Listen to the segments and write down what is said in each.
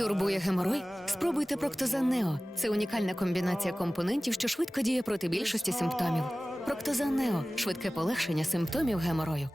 Турбує геморой? Спробуйте Проктозан Нео. Це унікальна комбінація компонентів, що швидко діє проти більшості симптомів. Проктозан Нео швидке полегшення симптомів геморою.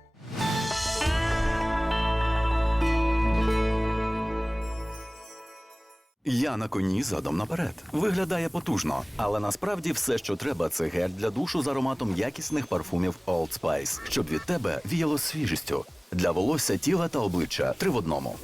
Я на коні задом наперед. Виглядає потужно, але насправді все, що треба, це гель для душу з ароматом якісних парфумів Old Spice, щоб від тебе віяло свіжістю. Для волосся, тіла та обличчя три в одному.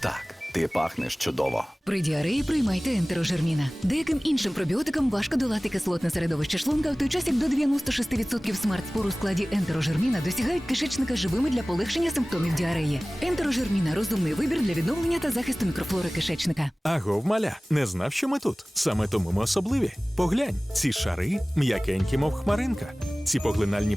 Так, ти пахнеш чудово. При діареї приймайте ентерожерміна. Деяким іншим пробіотикам важко долати кислотне середовище шлунка, в той час як до 96% смарт-спор у складі ентерожерміна досягають кишечника живими для полегшення симптомів діареї. Ентерожерміна розумний вибір для відновлення та захисту мікрофлори кишечника. Агов, маля, не знав, що ми тут. Саме тому ми особливі. Поглянь, ці шари м'якенькі, мов хмаринка. Ці поглинальні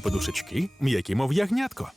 подушечки м'які, мов ягнятко.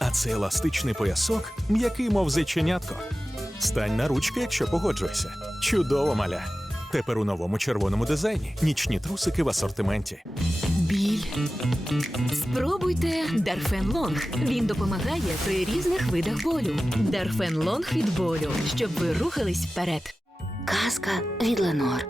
А це еластичний поясок, м'який, мов зайченятко. Стань на ручки, якщо погоджуєшся. Чудово, маля. Тепер у новому червоному дизайні. Нічні трусики в асортименті. Біль. Спробуйте Дарфен Лонг. Він допомагає при різних видах болю. Дарфен Лонг від болю, щоб ви рухались вперед. Казка від Ленор.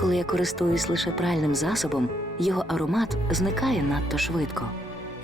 Коли я користуюсь лише пральним засобом, його аромат зникає надто швидко.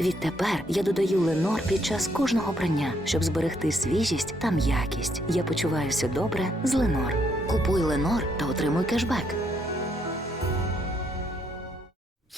Відтепер я додаю Ленор під час кожного прання, щоб зберегти свіжість та м'якість. Я почуваюся добре з Ленор. Купуй Ленор та отримуй кешбек.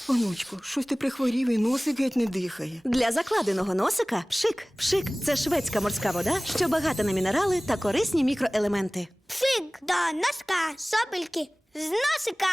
Онучко, щось ти прихворів і носик геть не дихає. Для закладеного носика пшик. Пшик це шведська морська вода, що багата на мінерали та корисні мікроелементи. Пшик до носка, сопельки з носика.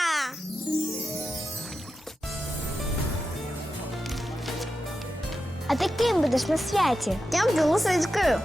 А ти ким будеш на святі? Я буду лисичкою.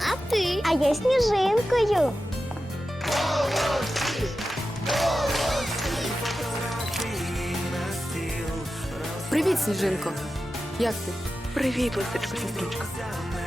А ти? А я сніжинкою. Привіт, сніжинко. Як ти? Привіт, лисичко, сестричко.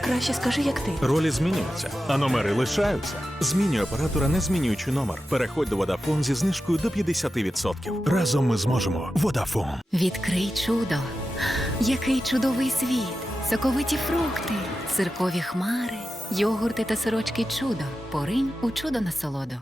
Краще скажи, як ти. Ролі змінюються, а номери лишаються. Змінюй оператора, не змінюючи номер. Переходь до Vodafone зі знижкою до 50%. Разом ми зможемо. Vodafone. Відкрий чудо. Який чудовий світ! Соковиті фрукти, циркові хмари, йогурти та сирочки чудо. Поринь у чудо насолоду.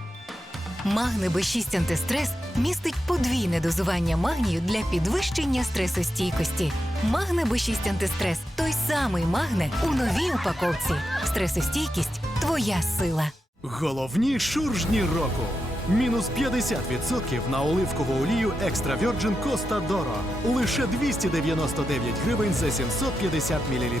Магне Б6 антистрес містить подвійне дозування магнію для підвищення стресостійкості. Магне Б6 антистрес той самий магне у новій упаковці. Стресостійкість твоя сила. Головні шуржні року. Мінус 50% на оливкову олію Екстра Virgin Costa Doro. Лише 299 гривень за 750 мл.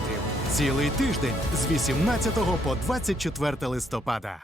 Цілий тиждень з 18 по 24 листопада.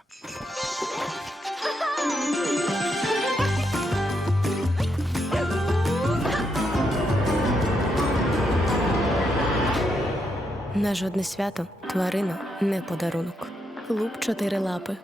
На жодне свято тварина не подарунок. Клуб чотири лапи.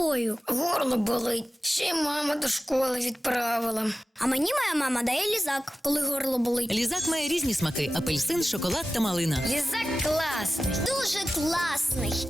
Тобою? Горло болить. Ще мама до школи відправила. А мені моя мама дає лізак, коли горло болить. Лізак має різні смаки: апельсин, шоколад та малина. Лізак класний, дуже класний.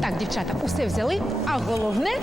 Так, дівчата, усе взяли, а головне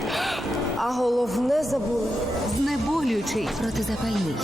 А головне забули. Знеболюючий протизапальний.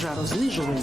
жарознижувальний.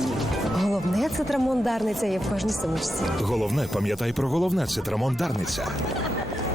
Головне це трамондарниця є в кожній сумочці. Головне, пам'ятай про головне, це Трамондарниця.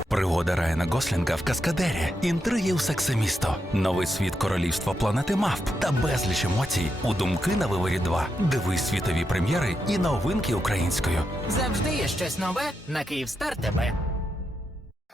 Пригода Райана Гослінга в Каскадері. Інтриги у сексимісто. Новий світ королівства планети мавп та безліч емоцій у думки на виворі 2. Дивись світові прем'єри і новинки українською. Завжди є щось нове на Київстар ТБ.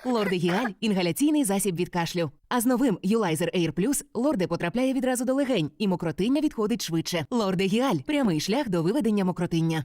Лордегіаль інгаляційний засіб від кашлю. А з новим Юлайзер Air Plus лорде потрапляє відразу до легень, і мокротиння відходить швидше. Лордегіаль прямий шлях до виведення мокротиння.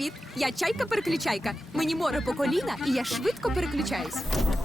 Привіт! Я чайка-переключайка. Мені море по коліна, і я швидко переключаюсь.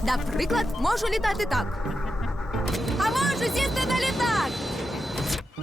Наприклад, можу літати так. А можу сісти на літак.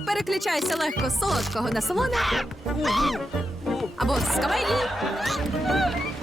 Переключаюся легко з солодкого на солоне. Або з комедії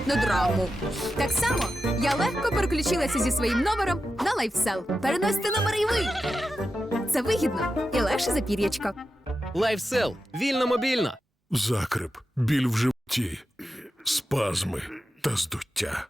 на драму. Так само я легко переключилася зі своїм номером на лайфсел. Переносите номер і ви. Це вигідно і легше за пір'ячко. Лайфсел. Вільно мобільно. Закрип, біль в животі, спазми та здуття.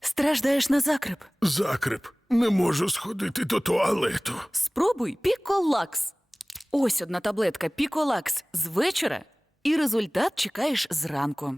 Страждаєш на закрип? Закрип, не можу сходити до туалету. Спробуй Піколакс. Ось одна таблетка Піколакс з вечора, і результат чекаєш зранку.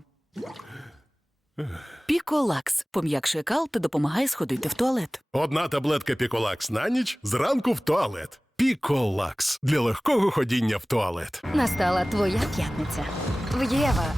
Піколакс пом'якшує кал та допомагає сходити в туалет. Одна таблетка Піколакс на ніч зранку в туалет. Піколакс для легкого ходіння в туалет. Настала твоя п'ятниця. В Єва.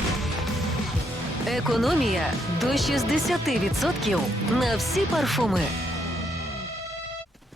Економія до 60% на всі парфуми.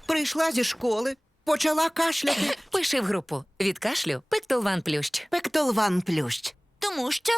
Прийшла зі школи, почала кашляти. Пиши в групу від кашлю Пектолван Плющ. Пектолван плющ. Тому що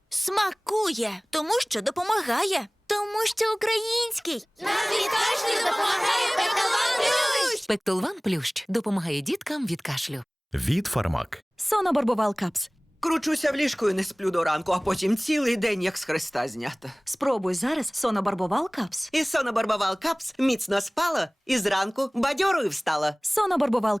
смакує, тому що допомагає, тому що український. Нам від кашлю допомагає Петалан Плющ! Пектолван Плющ допомагає діткам від кашлю. Від Фармак. Сонобарбовал капс. Кручуся в ліжку і не сплю до ранку, а потім цілий день як з хреста знята. Спробуй зараз сонобарбовал капс. І сонобарбовал капс міцно спала і зранку бадьорою встала. Сонобарбовал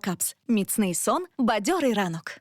капс. Міцний сон, бадьорий ранок.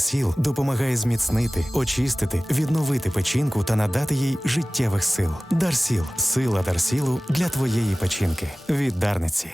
Дарсіл допомагає зміцнити, очистити, відновити печінку та надати їй життєвих сил. Дарсіл сила Дарсілу для твоєї печінки. Від Дарниці.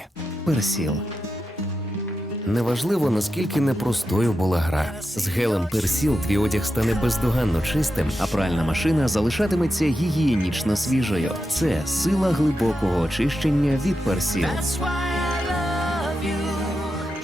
Персіл. Неважливо, наскільки непростою була гра. З гелем Персіл твій одяг стане бездоганно чистим, а пральна машина залишатиметься гігієнічно свіжою. Це сила глибокого очищення від Персіл.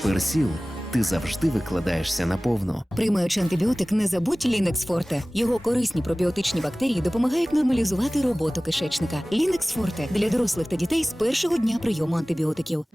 Персіл. Ти завжди викладаєшся наповну. Приймаючи антибіотик, не забудь Лінекс Форте. Його корисні пробіотичні бактерії допомагають нормалізувати роботу кишечника. Лінекс Форте для дорослих та дітей з першого дня прийому антибіотиків.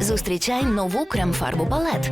Зустрічай нову крем-фарбу палет.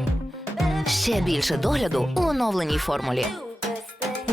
Ще більше догляду у оновленій формулі.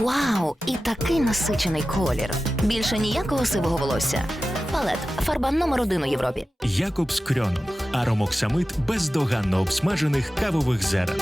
Вау! І такий насичений колір. Більше ніякого сивого волосся. Палет фарба номер один у Європі. Якобс Крьонунг. Аромоксамид бездоганно обсмажених кавових зерен.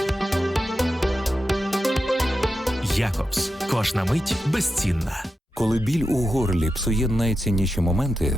Якобс. Кожна мить безцінна. Коли біль у горлі псує найцінніші моменти.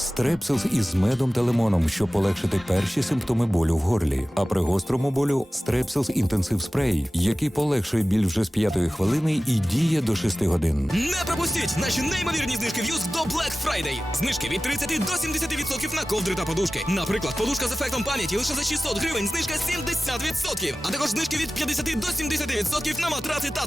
Стрепсилс із медом та лимоном, щоб полегшити перші симптоми болю в горлі. А при гострому болю Стрепсилс інтенсив спрей, який полегшує біль вже з п'ятої хвилини і діє до 6 годин. Не пропустіть наші неймовірні знижки в до Black Friday. Знижки від 30 до 70% на ковдри та подушки. Наприклад, подушка з ефектом пам'яті лише за 600 гривень, знижка 70%. А також знижки від 50 до 70% на матраци та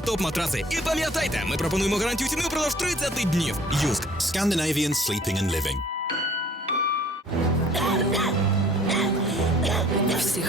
топ-матраци. І пам'ятайте, ми пропонуємо гарантію ціни впродовж 30 днів. Юск. Scandinavian Sleeping and Living.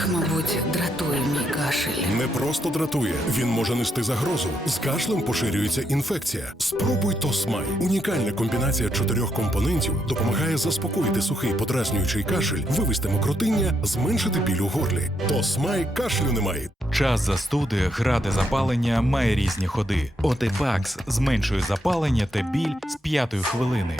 Мабуть, дратує мій кашель. Не просто дратує, він може нести загрозу. З кашлем поширюється інфекція. Спробуй Тосмай. Унікальна комбінація чотирьох компонентів допомагає заспокоїти сухий подразнюючий кашель, вивести мокротиння, зменшити біль у горлі. Тосмай кашлю немає. Час застуди, гради запалення має різні ходи. Отепакс зменшує запалення та біль з п'ятої хвилини.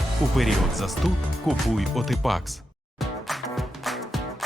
У період застуд купуй Отепакс.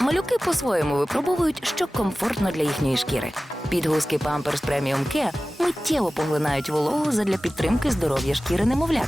Малюки по-своєму випробовують, що комфортно для їхньої шкіри. Підгузки Pampers Premium Care миттєво поглинають вологу задля підтримки здоров'я шкіри немовлят.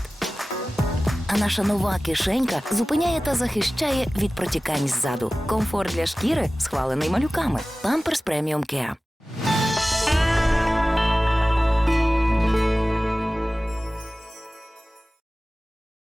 А наша нова кишенька зупиняє та захищає від протікань ззаду. Комфорт для шкіри схвалений малюками. Pampers Premium Care.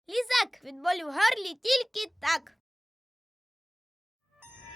Лізак від болю в горлі тільки так.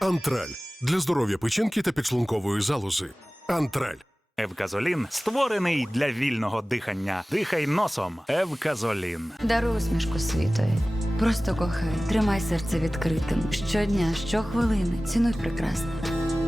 Антраль для здоров'я печінки та підшлункової залози. Антраль. Евказолін створений для вільного дихання. Дихай носом. Евказолін. Даруй усмішку світові. Просто кохай, тримай серце відкритим. Щодня, щохвилини. Цінуй прекрасне.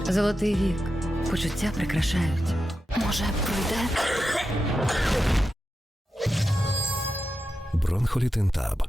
Золотий вік. Почуття прикрашають. Може, пройде? Бронхолітинтаб.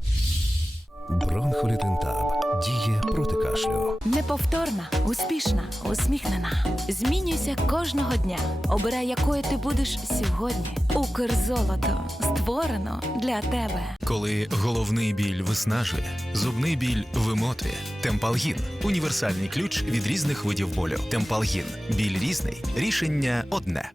Бронхолітинтаб діє проти кашлю. Неповторна, успішна, усміхнена. Змінюйся кожного дня. Обирай, якою ти будеш сьогодні. Укрзолото створено для тебе. Коли головний біль виснажує, зубний біль вимотує. Темпалгін універсальний ключ від різних видів болю. Темпалгін. Біль різний. Рішення одне.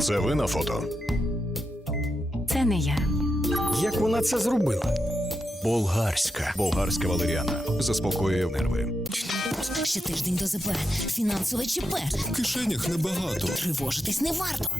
Це ви на фото. Це не я. Як вона це зробила? Болгарська. Болгарська валеріана. Заспокоює нерви. Ще тиждень до ЗП. Фінансове ЧП. В кишенях небагато. Тривожитись не варто.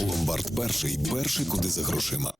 Ломбард перший, перший куди за грошима.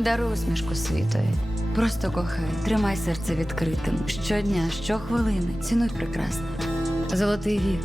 Даруй усмішку світові. Просто кохай, тримай серце відкритим. Щодня, щохвилини, цінуй прекрасне. Золотий вік.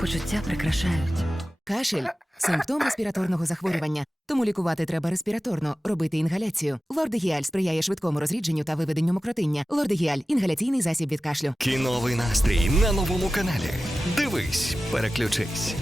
Почуття прикрашають. Кашель симптом респіраторного захворювання. Тому лікувати треба респіраторно, робити інгаляцію. Лордегіаль сприяє швидкому розрідженню та виведенню мокротиння. Лордегіаль інгаляційний засіб від кашлю. Кіновий настрій на новому каналі. Дивись, переключись.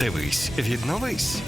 Дивись, відновись.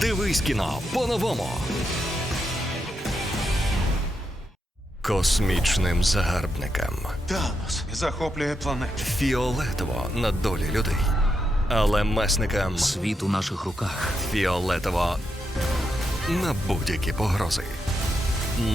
Дивись кіно по-новому. Космічним загарбникам. Танос захоплює планету. Фіолетово на долі людей. Але месникам світ у наших руках. Фіолетово на будь-які погрози.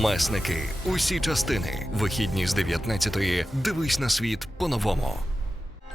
Месники. Усі частини. Вихідні з 19-ї. Дивись на світ по-новому.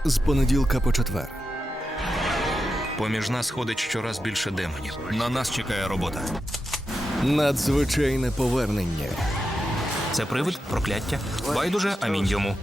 З понеділка по четвер. Поміж нас ходить щораз більше демонів. На нас чекає робота. Надзвичайне повернення. Це привид, прокляття. Байдуже, амінь йому.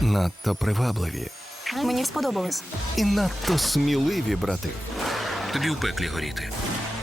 Надто привабливі. Мені сподобалось. І надто сміливі брати. Тобі в пеклі горіти.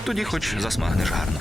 Тоді хоч засмагнеш гарно.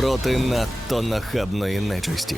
Проти надто нахабної нечисті.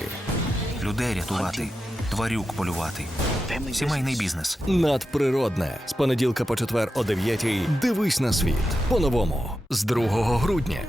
Людей рятувати, тварюк полювати. Сімейний бізнес. Надприродне. З понеділка по четвер о 9 Дивись на світ. По-новому. З 2 грудня.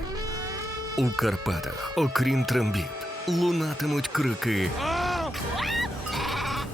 У Карпатах, окрім трембіт, лунатимуть крики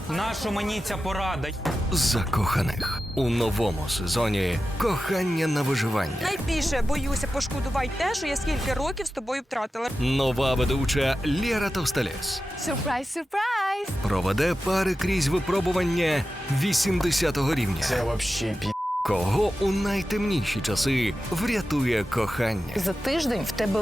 Нащо мені ця порада? Закоханих. У новому сезоні кохання на виживання. Найбільше боюся пошкодувати те, що я скільки років з тобою втратила. Нова ведуча Лєра Товсталєс Сюрприз, сюрприз! проведе пари крізь випробування 80-го рівня. Це вообще пі... Кого у найтемніші часи врятує кохання? За тиждень в тебе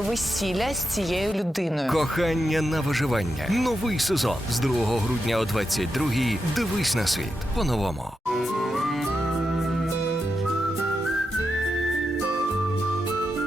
весілля з цією людиною. Кохання на виживання. Новий сезон з 2 грудня о 22-й. Дивись на світ по-новому.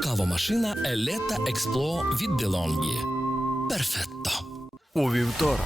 Кавомашина Елета Експло від Делонгі. Перфетто. У вівторок.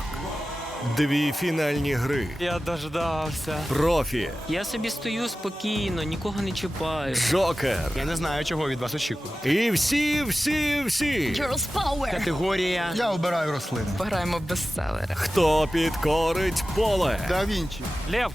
Дві фінальні гри. Я дождався. Профі. Я собі стою спокійно, нікого не чіпаю. Джокер. Я не знаю, чого від вас очікую. І всі, всі, всі. Girls Power! Категорія. Я обираю рослини. Пограємо в бестселери. Хто підкорить поле? Да Вінчі. Лев.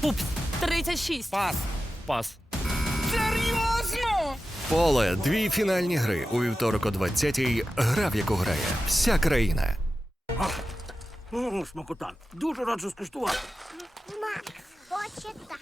Пупс. 36. Пас. Пас. Серйозно? Поле. Дві фінальні гри. У вівторок о 20-й. Гра, в яку грає вся країна. Смакота. Дуже раджу скуштувати. Макс, почитай.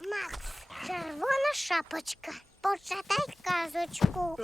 Макс, червона шапочка. Почитай казочку.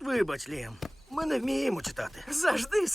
Вибач, Лєм. Ми не вміємо читати. Завжди